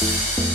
Música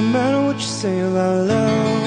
matter what you say about love,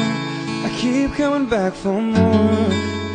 I keep coming back for more.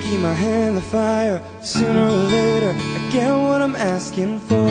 Keep my hand in the fire, sooner or later, I get what I'm asking for.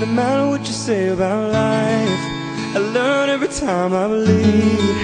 No matter what you say about life, I learn every time I believe.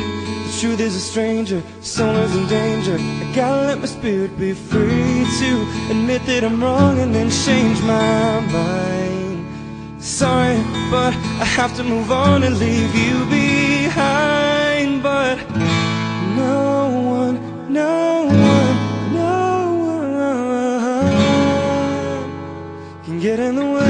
The truth is a stranger, soul is in danger. I gotta let my spirit be free to admit that I'm wrong and then change my mind. Sorry, but I have to move on and leave you behind.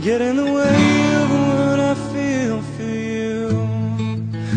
Get in the way of what I feel for you.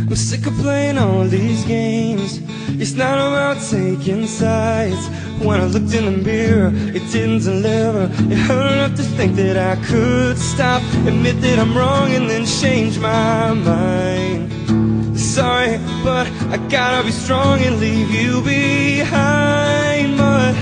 I'm sick of playing all these games. It's not about taking sides. When I looked in the mirror, it didn't deliver. It hurt enough to think that I could stop, admit that I'm wrong, and then change my mind. Sorry, but I gotta be strong and leave you behind. But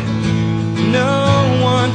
no one,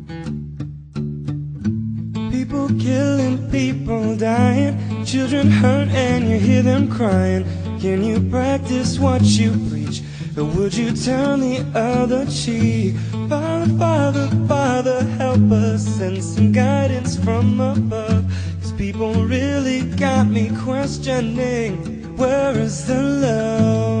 killing, people dying, children hurt and you hear them crying. Can you practice what you preach? Or would you turn the other cheek? Father, Father, Father, help us send some guidance from above. Cause people really got me questioning where is the love?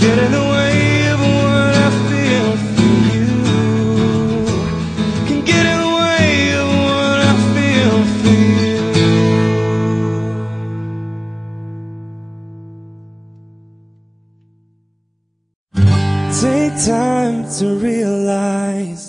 Get in the way of what I feel for you. Can get in the way of what I feel for you. Take time to realize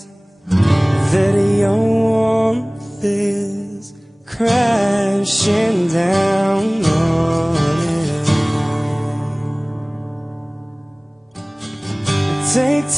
that your warmth is crashing down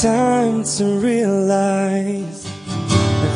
time to realize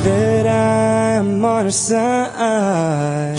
that I'm on your side.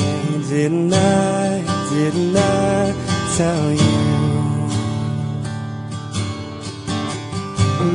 Didn't I? Didn't I tell you?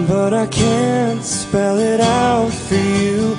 But I can't spell it out for you.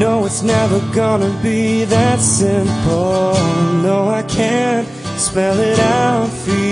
No, it's never gonna be that simple. No, I can't spell it out for you.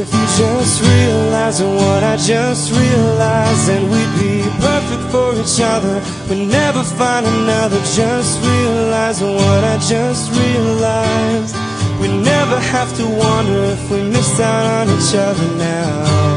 If you just realize what I just realized, then we'd be perfect for each other. We'd never find another. Just realize what I just realized. We never have to wonder if we missed out on each other now.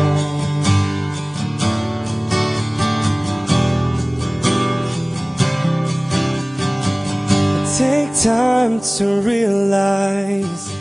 Take time to realize,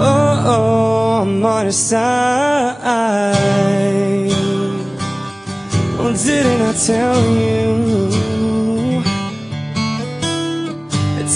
oh, oh I'm on your side. Well, didn't I tell you?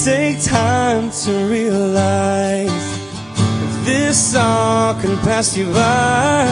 Take time to realize this all can pass you by.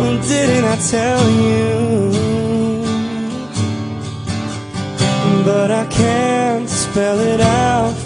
Well, didn't I tell you? But I can't spell it out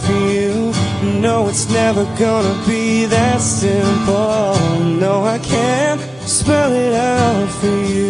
know it's never gonna be that simple. No, I can't spell it out for you.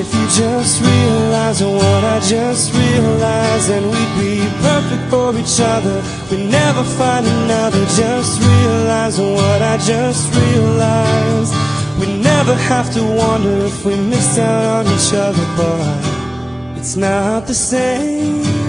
If you just realize what I just realized, then we'd be perfect for each other. We'd never find another. Just realize what I just realized. We never have to wonder if we missed out on each other, but it's not the same.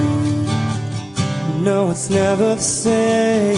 No, it's never the same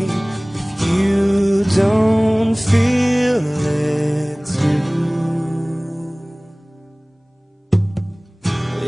if you don't feel it too.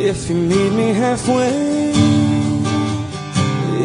If you meet me halfway,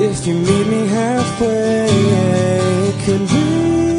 if you meet me halfway, could be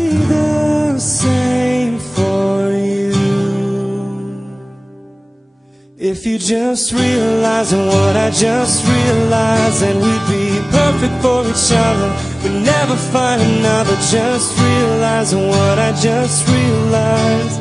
If you just realize what I just realized, then we'd be perfect for each other. We'd never find another. Just realize what I just realized.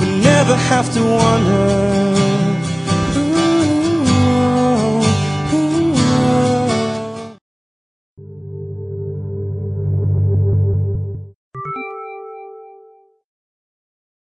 We never have to wonder